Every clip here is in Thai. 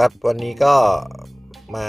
ครับ วันนี้ก็มา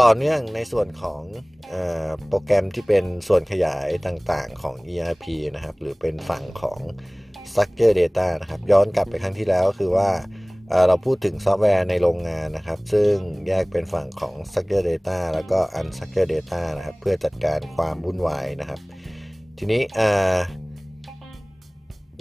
ต่อเนื่องในส่วนของอโปรแกรมที่เป็นส่วนขยายต่างๆของ ERP นะครับ หรือเป็นฝั่งของ Structure Data นะครับ ย้อนกลับไปครั้งที่แล้วคือว่าเราพูดถึงซอฟต์แวร์ในโรงงานนะครับ ซึ่งแยกเป็นฝั่งของ Structure Data แล้วก็ Unstructured Data นะครับ เพื่อจัดการความวุ่นวายนะครับ ทีนี้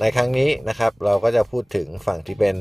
ในครั้งนี้นะครับ เราก็จะพูดถึงฝั่งที่เป็น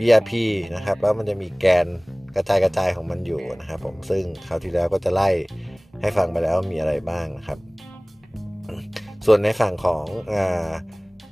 ERP นะครับ แล้วมันจะมีแกนกระจายกระจายของมันอยู่นะครับ ผมซึ่งคราวที่แล้วก็จะไล่ให้ฟังไปแล้วมีอะไรบ้างนะครับ ส่วนในฝั่งของอ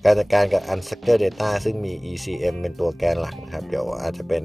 การจัดการกับ Unstructured Data ซึ่งมี ECM เป็นตัวแกนหลักนะครับ เดี๋ยวอาจจะเป็น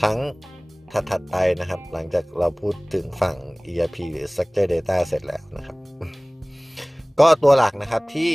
ครั้งถัดๆไปนะครับ หลังจากเราพูดถึงฝั่ง ERP หรือ Structured Data เสร็จแล้วนะครับ ก็ตัวหลักนะครับที่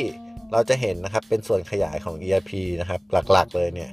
เราจะเห็นนะครับเป็นส่วนขยายของ ERP นะครับ หลักๆเลยเนี่ย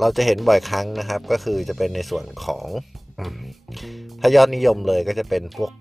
เราจะเห็นบ่อยครั้งนะครับ ก็คือจะเป็นในส่วนของ ถ้ายอดนิยมเลยก็จะเป็นพวก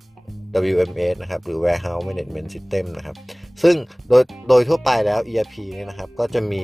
WMS นะครับ หรือ Warehouse Management System นะครับ ซึ่งโดยโดยทั่วไปแล้ว ERP เนี่ยนะครับ ก็จะมี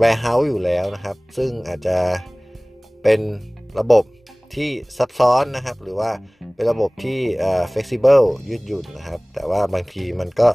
Warehouse อยู่แล้วนะครับ ซึ่งอาจจะเป็นระบบที่ซับซ้อนนะครับ หรือว่าเป็นระบบที่ flexible ยืดหยุ่นนะครับ แต่ว่าบางทีมันก็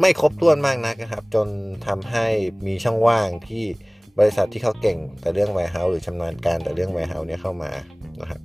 ไม่ครบถ้วนมากนักนะครับ จนทำให้มีช่องว่างที่บริษัทที่เขาเก่งแต่เรื่อง warehouse หรือชำนาญการแต่เรื่อง warehouse เนี่ยเข้ามานะครับ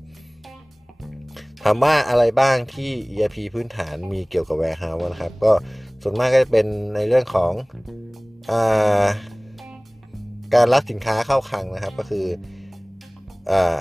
ถามว่าอะไรบ้างที่ ERP พื้นฐานมีเกี่ยวกับ warehouse นะครับ ก็ส่วนมากก็จะเป็นในเรื่องของอาการรับสินค้าเข้าคลังนะครับ ก็คือ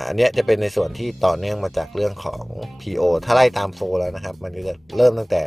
อันนี้จะเป็นในส่วนที่ต่อเนื่องมาจากเรื่องของ PO ถ้าไล่ตามโฟแล้วนะครับ มันก็จะเริ่มตั้งแต่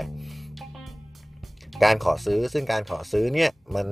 การขอซื้อซึ่งการขอซื้อเนี่ยมัน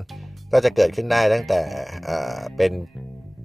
ก็จะเกิดขึ้นได้ตั้งแต่เป็น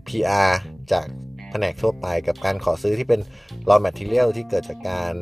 PR จากแผนกทั่วไปกับการขอซื้อที่เป็น raw material ที่เกิดจากการ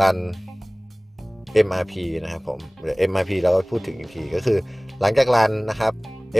รัน MRP นะครับผมหรือ MRP เราก็พูดถึงอีกทีก็คือหลังจากรันนะครับ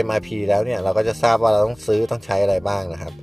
MRP แล้วเนี่ยเราก็จะทราบว่าเราต้องซื้อต้องใช้อะไรบ้างนะครับ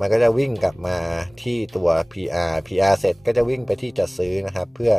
มันก็จะวิ่งกลับมาที่ตัว PR PR เสร็จก็จะวิ่งไปที่จัดซื้อนะครับ เพื่อ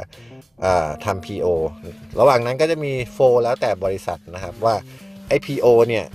ทำ PO ระหว่างนั้นก็จะมีโฟแล้วแต่บริษัทนะครับว่าไอ้ PO เนี่ย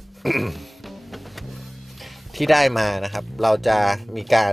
ที่ได้มานะครับ เราจะมีการ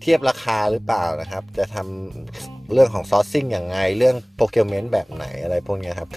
เทียบราคาหรือเปล่านะครับ จะทำเรื่องของซอร์ซิ่งอย่างไง เรื่องโปรแกรมเมนต์แบบไหนอะไรพวกนี้ครับ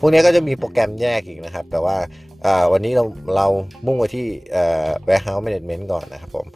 พวกนี้ก็จะมีโปรแกรมแยกอีกนะครับ แต่ว่าวันนี้เราเรามุ่งไปที่ warehouse management ก่อนนะครับผม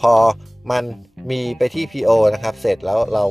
พอมันมีไปที่ PO นะครับ เสร็จแล้วเรา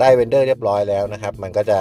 ได้ vendor เรียบร้อยแล้วนะครับ มันก็จะ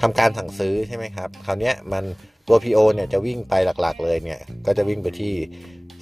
ทำการสั่งซื้อใช่ไหมครับ คราวนี้มันตัว PO เนี่ยจะวิ่งไปหลักๆ เลยเนี่ย ก็จะวิ่งไปที่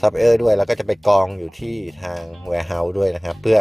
ซัพพลายเออร์ด้วย แล้วก็จะไปกองอยู่ที่ทาง warehouse ด้วยนะครับ เพื่อ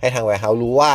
ให้ทาง warehouse รู้ว่า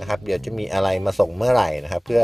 นะครับ เดี๋ยวจะมีอะไรมาส่งเมื่อไหร่นะครับ เพื่อ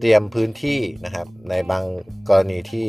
เตรียมพื้นที่นะครับ ในบางกรณีที่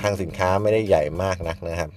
คลังสินค้าไม่ได้ใหญ่มากนักนะครับ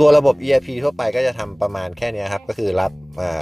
ตัวระบบ ERP ทั่วไปก็จะทำประมาณแค่นี้ครับ ก็คือรับมา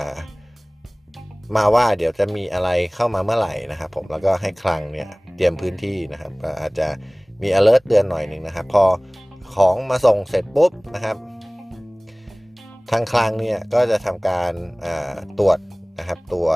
มาว่าเดี๋ยวจะมีอะไรเข้ามาเมื่อไหร่นะครับ ผมแล้วก็ให้คลังเนี่ยเตรียมพื้นที่นะครับก็อาจจะมี alert เดือนหน่อยหนึ่งนะครับ พอของมาส่งเสร็จปุ๊บนะครับ ทางคลังเนี่ยก็จะทำการตรวจนะครับ ตัว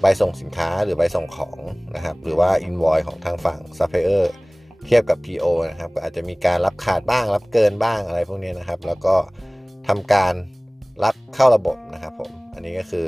ใบส่งสินค้าหรือใบส่งของนะครับ หรือว่า invoice ของทางฝั่ง supplier เทียบกับ PO นะครับ ก็อาจจะมีการรับขาดบ้าง รับเกินบ้างอะไรพวกนี้นะครับ แล้วก็ทำการรับเข้าระบบนะครับผม อันนี้ก็คือ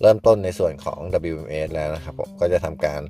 เริ่มต้นในส่วนของ WMS แล้วนะครับผม ก็จะทำการ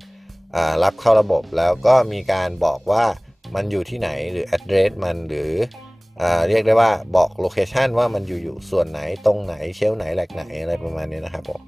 รับเข้าระบบแล้วก็มีการบอกว่ามันอยู่ที่ไหนหรือ address มันหรืออเรียกได้ว่าบอกโลเคชันว่ามันอยู่อยู่ส่วนไหนตรงไหนเชลไหนแหลกไหนอะไรประมาณนี้นะครับผม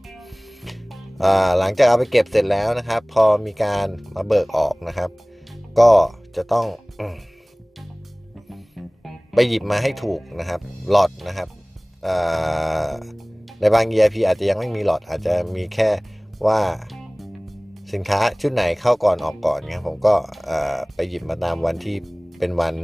หลังจากเอาไปเก็บเสร็จแล้วนะครับ พอมีการมาเบิกออกนะครับ ก็ จะต้องไปหยิบมาให้ถูกนะครับหลอดนะครับในบาง ERP อาจจะยังไม่มีหลอดอาจจะมีแค่ว่าสินค้าชุดไหนเข้าก่อนออกก่อนเนี่ยผมก็ไปหยิบมาตามวันที่เป็นวัน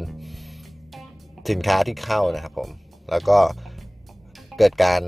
สินค้าที่เข้านะครับผมแล้วก็เกิดการ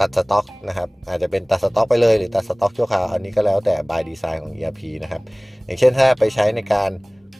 ตัดสต็อกนะครับ อาจจะเป็นตัดสต็อกไปเลยหรือตัดสต็อกชั่วคราวอันนี้ก็แล้วแต่ by design ของ ERP นะครับ อย่างเช่นถ้าไปใช้ในการ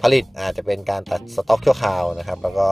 ผลิตอาจจะเป็นการตัดสต็อกชั่วคราวนะครับ แล้วก็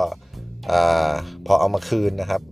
พอเอามาคืนนะครับ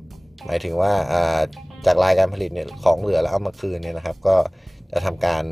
หมายถึงว่าจากรายการผลิตเนี่ยของเหลือแล้วเอามาคืนเนี่ยนะครับ ก็จะทำการ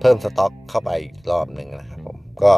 เพิ่มสต็อกเข้าไปอีกรอบหนึ่งนะครับผมก็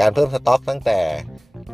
การเพิ่มสต็อก ตั้งแต่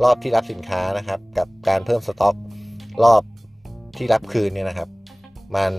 รอบที่รับสินค้านะครับ กับการเพิ่มสต็อก รอบที่รับคืนเนี่ยนะครับ มัน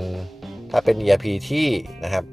ถ้าเป็น ERP ที่นะครับ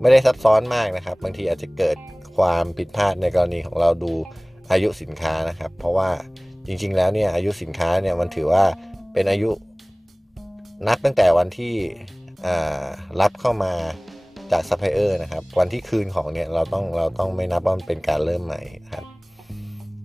ไม่ได้ซับซ้อนมากนะครับ บางทีอาจจะเกิดความผิดพลาดในกรณีของเราดูอายุสินค้านะครับ เพราะว่าจริงๆแล้วเนี่ยอายุสินค้าเนี่ยมันถือว่าเป็นอายุนับตั้งแต่วันที่รับเข้ามาจากซัพพลายเออร์นะครับ วันที่คืนของเนี่ยเราต้องเราต้องไม่นับว่ามันเป็นการเริ่มใหม่ครับ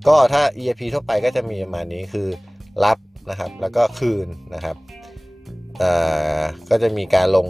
ก็ถ้า ERP ทั่วไปก็จะมีประมาณนี้คือรับนะครับ แล้วก็คืนนะครับก็จะมีการลง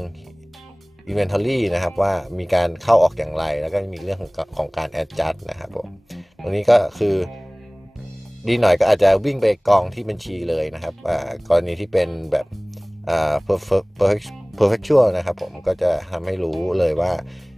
inventory นะครับว่ามีการเข้าออกอย่างไร แล้วก็มีเรื่องของของการ adjust นะครับผมตรงนี้ก็คือดีหน่อยก็อาจจะวิ่งไปกองที่บัญชีเลยนะครับกรณีที่เป็นแบบ perfect perfectual นะครับผมก็จะทำให้รู้เลยว่า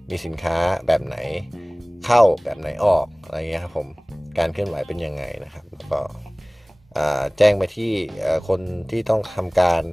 มีสินค้าแบบไหนเข้าแบบไหนออกอะไรเงี้ยครับผมการเคลื่อนไหวเป็นยังไงนะครับแล้วก็แจ้งไปที่คนที่ต้องทำการ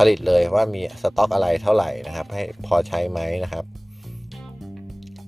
ผลิตเลยว่ามีสต็อกอะไรเท่าไหร่นะครับ ให้พอใช้ไหมนะครับ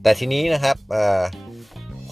แต่ทีนี้นะครับ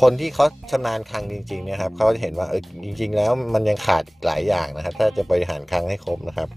คนที่เขาชำนาญคลังจริงๆเนี่ยครับเขาจะเห็นว่าเออจริง ๆ แล้วมันยังขาดอีกหลายอย่างนะครับ ถ้าจะบริหารคลังให้ครบนะครับ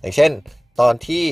อย่างเช่น ตอนที่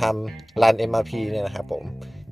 ทำรัน MRP เนี่ยนะครับผม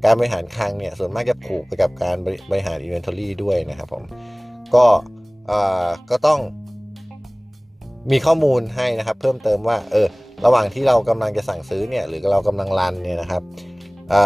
การบริหารคลังเนี่ยส่วนมากจะผูกไปกับการบริหาร Inventory ด้วยนะครับผมก็ก็ต้องมีข้อมูลให้นะครับ เพิ่มเติมว่าเออ ระหว่างที่เรากำลังจะสั่งซื้อเนี่ยหรือเรากำลังรันเนี่ยนะครับ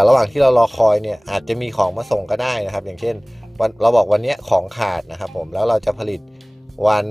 ระหว่างที่เรารอคอยเนี่ยอาจจะมีของมาส่งก็ได้นะครับ อย่างเช่นวันเราบอกวันนี้ของขาดนะครับ ผมแล้วเราจะผลิตวัน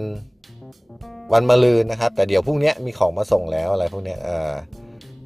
วันมะรืนนะครับ แต่เดี๋ยวพรุ่งนี้มีของมาส่งแล้วอะไรพวกนี้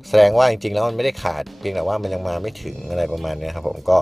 แสดงว่าจริงๆแล้วมันไม่ได้ขาดเพียงแต่ว่ามันยังมาไม่ถึงอะไรประมาณนี้ครับ ผมก็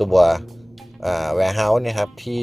ตัว warehouse เนี่ยครับที่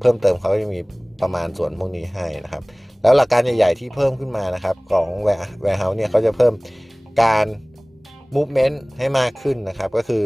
เพิ่มเติมเขาจะมีประมาณส่วนพวกนี้ให้นะครับ แล้วหลักการใหญ่ๆที่เพิ่มขึ้นมานะครับของ warehouse เนี่ยเขาจะเพิ่มการ movement ให้มากขึ้นนะครับก็คือ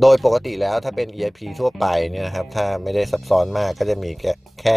โดยปกติแล้วถ้าเป็น ERP ทั่วไปเนี่ยนะครับถ้าไม่ได้ซับซ้อนมากก็จะมีแค่แค่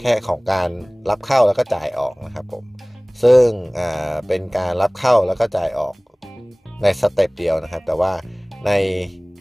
แค่ของการรับเข้าแล้วก็จ่ายออกนะครับผมซึ่งเป็นการรับเข้าแล้วก็จ่ายออกใน step เดียวนะครับ แต่ว่าใน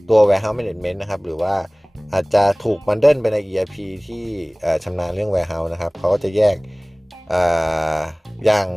ตัว warehouse management นะครับ หรือว่า อาจจะถูก bundle ไปใน ERP ที่ชำนาญเรื่อง warehouse นะครับเขาก็จะแยกอย่าง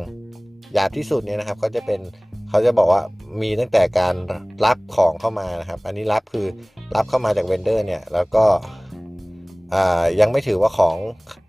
หยาบที่สุดเนี่ยนะครับ ก็จะเป็นเขาจะบอกว่ามีตั้งแต่การรับของเข้ามานะครับ อันนี้รับคือรับเข้ามาจาก vendor เนี่ยแล้วก็ยังไม่ถือว่าของ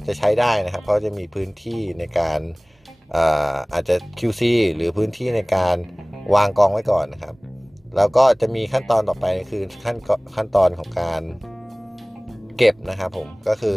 จะใช้ได้นะครับ เพราะจะมีพื้นที่ในการอาจจะ QC หรือพื้นที่ในการวางกองไว้ก่อนนะครับ แล้วก็จะมีขั้นตอนต่อไปคือขั้นขั้นตอนของการ เก็บนะครับผมก็คือ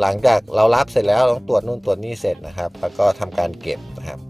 หลังจากเรารับเสร็จแล้วเราตรวจนู่นตรวจนี่เสร็จนะครับ แล้วก็ทำการเก็บนะครับ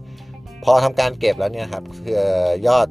พอทำการเก็บแล้วเนี่ยครับคือยอด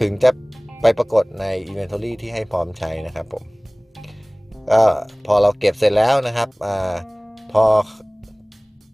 ถึงจะไปปรากฏใน Inventory ที่ให้พร้อมใช้นะครับผมก็พอเราเก็บเสร็จแล้วนะครับอพอ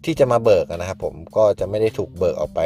ที่จะมาเบิกนะครับผมก็จะไม่ได้ถูกเบิกออกไป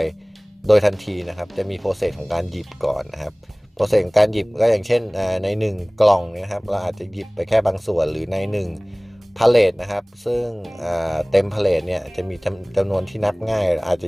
โดยทันทีนะครับ จะมี process ของการหยิบก่อนนะครับ process ของการหยิบก็อย่างเช่นใน 1 กล่องนะครับเราอาจจะหยิบไปแค่บางส่วนหรือใน 1พาเลตนะครับ ซึ่งเต็มพาเลตเนี่ยจะมีจำนวนที่นับง่าย อาจจะ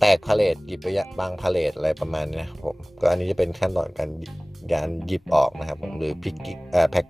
แตกพาเลตหยิบไปบางพาเลตอะไรประมาณนี้นะครับผมก็อันนี้จะเป็นขั้นตอนการการหยิบออกนะครับผมหรือ picking pack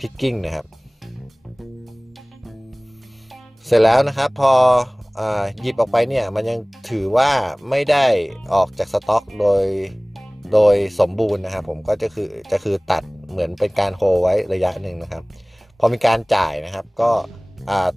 picking นะครับ เสร็จแล้วนะครับพอหยิบออกไปเนี่ยมันยังถือว่าไม่ได้ออกจากสต็อกโดย โดยสมบูรณ์นะครับผมก็จะคือจะคือตัดเหมือนเป็นการโฮไว้ระยะหนึ่งนะครับ พอมีการจ่ายนะครับ ก็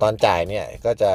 ตอนจ่ายเนี่ยก็จะ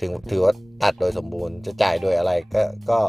ถึงถือว่าตัดโดยสมบูรณ์จะจ่ายโดยอะไรก็ก็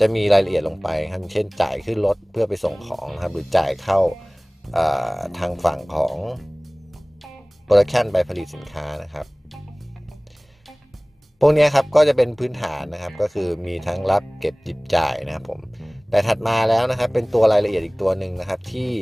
จะมีรายละเอียดลงไปครับเช่นจ่ายขึ้นรถเพื่อไปส่งของนะครับหรือจ่ายเข้าทางฝั่งของ production ไปผลิตสินค้านะครับพวกนี้ครับก็จะเป็นพื้นฐานนะครับก็คือมีทั้งรับเก็บหยิบจ่ายนะครับผม แต่ถัดมาแล้วนะครับ เป็นตัวรายละเอียดอีกตัวหนึ่งนะครับที่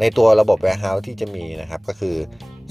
ในตัวระบบ warehouse ที่จะมีนะครับ ก็คือ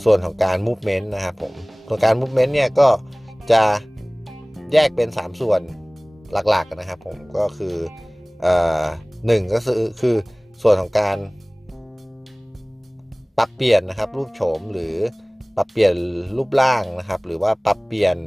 ส่วนของการ movement นะครับผมส่วนการ movement เนี่ยก็จะแยกเป็น 3 ส่วนหลักๆนะครับผมก็คือหนึ่งก็คือคือส่วนของการปรับเปลี่ยนนะครับ รูปโฉมหรือปรับเปลี่ยนรูปร่างนะครับ หรือว่าปรับเปลี่ยน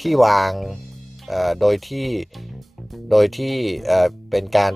ที่วาง โดยที่โดยที่เป็นการ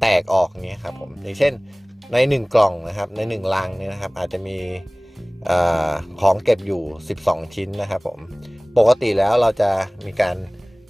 แตกออกเนี้ยครับผมอย่างเช่นใน 1 กล่องนะครับใน 1 ลังเนี่ยนะครับอาจจะมีอของเก็บอยู่ 12 ชิ้นนะครับผมปกติแล้วเราจะมีการ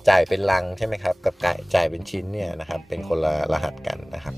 จ่ายเป็นลังใช่ไหมครับกับจ่ายเป็นชิ้นเนี่ยนะครับเป็นคนละรหัสกันนะครับ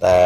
แต่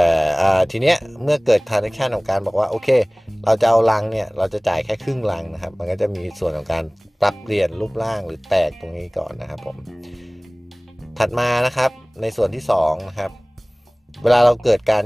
ทีเนี้ยเมื่อเกิด transaction ของการบอกว่าโอเค เราจะเอาลังเนี่ยเราจะจ่ายแค่ครึ่งลังนะครับ มันก็จะมีส่วนของการ ปรับเปลี่ยนรูปร่างหรือแตกตรงนี้ก่อนนะครับผม ถัดมานะครับในส่วนที่2นะครับ เวลาเราเกิดการ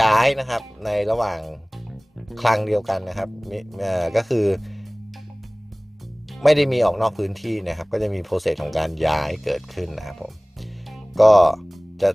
ย้ายนะครับในระหว่างคลังเดียวกันนะครับก็คือไม่ได้มีออกนอกพื้นที่นะครับ ก็จะมีโปรเซสของการย้ายเกิดขึ้นนะครับผมก็จะ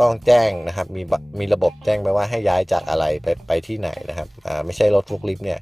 ต้องแจ้งนะครับมีมีระบบแจ้งไปว่าให้ย้ายจากอะไรไปไปที่ไหนนะครับไม่ใช่รถฟุกลิฟต์เนี่ย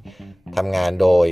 ทำงานโดย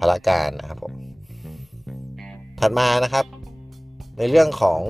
พละการนะครับผมถัดมานะครับ ในเรื่องของ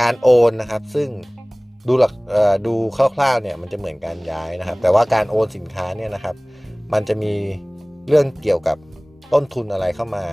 การโอนนะครับ ซึ่งดูหลักดูคร่าวๆเนี่ยมันจะเหมือนการย้ายนะครับ แต่ว่าการโอนสินค้าเนี่ยนะครับ มันจะมีเรื่องเกี่ยวกับต้นทุนอะไรเข้ามา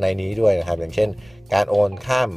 ในนี้ด้วยนะครับ อย่างเช่น การโอนข้าม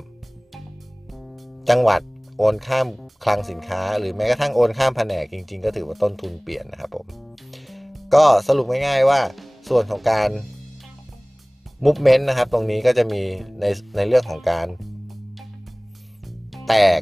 จังหวัดโอนข้ามคลังสินค้า หรือแม้กระทั่งโอนข้ามแผนกจริง ๆ ก็ถือว่าต้นทุนเปลี่ยนนะครับผมก็สรุปง่ายๆว่า ส่วนของการ movement นะครับ ตรงนี้ก็จะมีในในเรื่องของการ แตก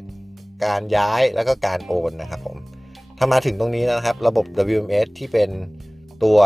การย้ายแล้วก็การโอนนะครับผมถ้ามาถึงตรงนี้นะครับ ระบบ WMS ที่เป็นตัว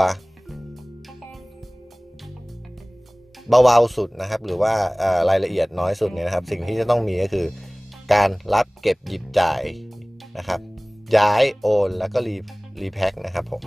เบาๆสุดนะครับ หรือว่ารายละเอียดน้อยสุดเนี่ยนะครับ สิ่งที่จะต้องมีก็คือ การรับเก็บหยิบจ่ายนะครับ ย้ายโอน แล้วก็รีรีแพ็คนะครับผม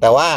แต่ว่า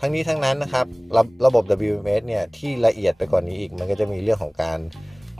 ทั้งนี้ทั้งนั้นนะครับระระบบ WMS เนี่ยที่ละเอียดไปกว่านนี้อีก มันก็จะมีเรื่องของการ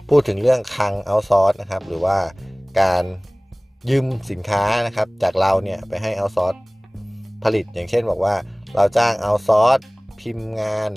พูดถึงเรื่องคังเอาซอร์สนะครับ หรือว่าการยืมสินค้านะครับ จากเราเนี่ยไปให้เอาซอร์สผลิต อย่างเช่นบอกว่าเราจ้างเอาซอร์สพิมพ์งาน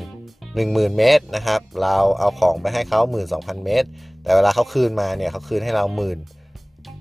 10,000 เมตรนะครับ เราเอาของไปให้เขา12,000 เมตร แต่เวลาเขาคืนมาเนี่ยเขาคืนให้เราหมื่น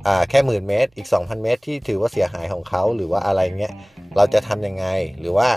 อ่าแค่หมื่นเมตร อีก 2,000 เมตร ที่ถือว่าเสียหายของเขาหรือว่าอะไรเงี้ย เราจะทำยังไงหรือว่า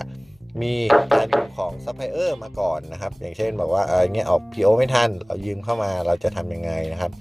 มีการยืมของซัพพลายเออร์มาก่อนนะครับ อย่างเช่นบอกว่าเออเงี้ยออก PO ไม่ทันเรายืมเข้ามาเราจะทำยังไงนะครับ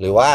หรือว่า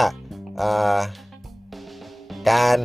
การ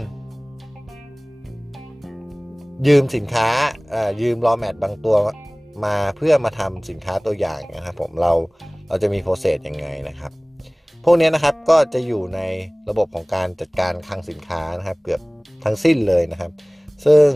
ยืมสินค้ายืม raw mat บางตัวมาเพื่อมาทำสินค้าตัวอย่างนะครับ ผมเราเราจะมีโปรเซสยังไงนะครับ พวกนี้นะครับก็จะอยู่ในระบบของการจัดการคลังสินค้านะครับ เกือบทั้งสิ้นเลยนะครับ ซึ่ง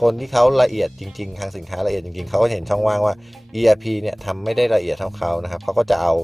คนที่เขาละเอียดจริงๆทางสินค้าละเอียดจริงๆเขาก็เห็นช่องว่างว่า ERP เนี่ยทำไม่ได้ละเอียดเท่าเขานะครับเขาก็จะเอา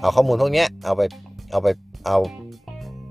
เอาข้อมูลพวกนี้เอาไปเอาไปเอา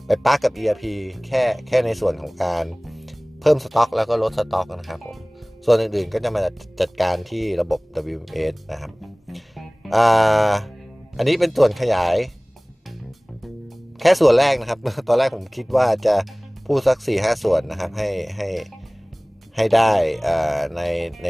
ไปปักกับ ERP แค่แค่ในส่วนของการเพิ่มสต็อกแล้วก็ลดสต็อกนะครับผมส่วนอื่นๆก็จะมาจัดการที่ระบบ WMS นะครับอ่าอันนี้เป็นส่วนขยาย แค่ส่วนแรกนะครับ ตอนแรกผมคิดว่าจะพูดสัก4-5ส่วนนะครับ ให้ให้ ให้ได้ในใน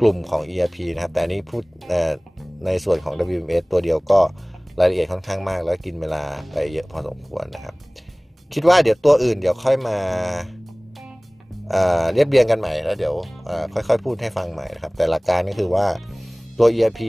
กลุ่มของ ERP นะครับ แต่นี้พูดในส่วนของ WMS ตัวเดียวก็รายละเอียดค่อนข้างมาก แล้วกินเวลาไปเยอะพอสมควรนะครับ คิดว่าเดี๋ยวตัวอื่นเดี๋ยวค่อยมาเรียบเรียงกันใหม่แล้วเดี๋ยวค่อยๆ พูดให้ฟังใหม่นะครับ แต่หลักการก็คือว่าตัว ERP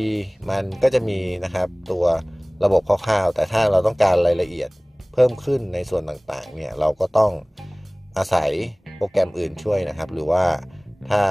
มันก็จะมีนะครับตัวระบบคร่าวๆ แต่ถ้าเราต้องการรายละเอียดเพิ่มขึ้นในส่วนต่างๆเนี่ยเราก็ต้องอาศัย โปรแกรมอื่นช่วยนะครับ หรือว่าถ้า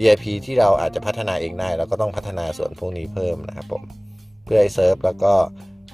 EIP ที่เราอาจจะพัฒนาเองได้เราก็ต้องพัฒนาส่วนพวกนี้เพิ่มนะครับผมเพื่อให้เซิร์ฟแล้วก็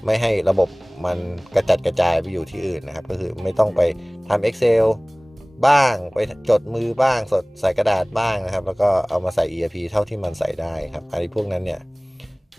ไม่ให้ระบบมันกระจัดกระจายไปอยู่ที่อื่นนะครับ ก็คือไม่ต้องไปทำ Excel บ้างไปจดมือบ้างสดใส่กระดาษบ้างนะครับ แล้วก็เอามาใส่ ERP เท่าที่มันใส่ได้ครับอะไรพวกนั้นเนี่ย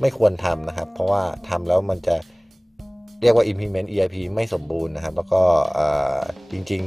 ไม่ควรทำนะครับ เพราะว่าทำแล้วมันจะ เรียกว่า implement ERP ไม่สมบูรณ์นะครับ แล้วก็จริง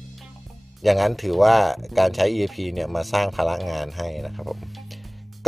ๆ อย่างนั้นถือว่าการใช้ ERP เนี่ยมาสร้างพลังงานให้นะครับผม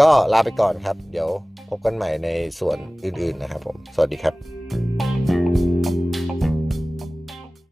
ก็ลาไปก่อนครับ เดี๋ยวพบกันใหม่ในส่วนอื่น ๆ นะครับผม สวัสดีครับ